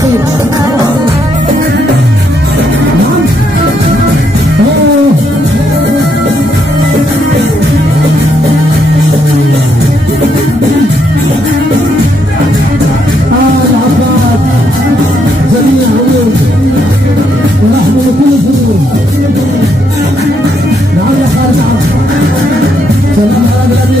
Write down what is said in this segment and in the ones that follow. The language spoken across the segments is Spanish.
这有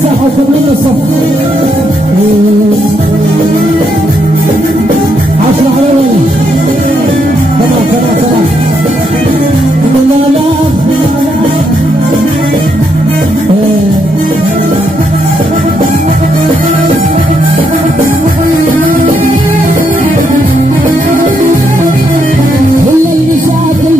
Gracias, José Mendoza.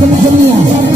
jam-jamnya